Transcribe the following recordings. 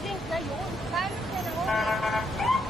最近在游，开了天了。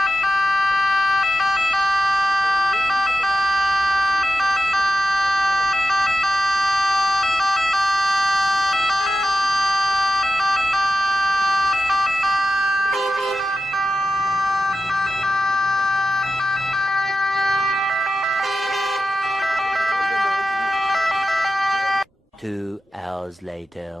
Two hours later.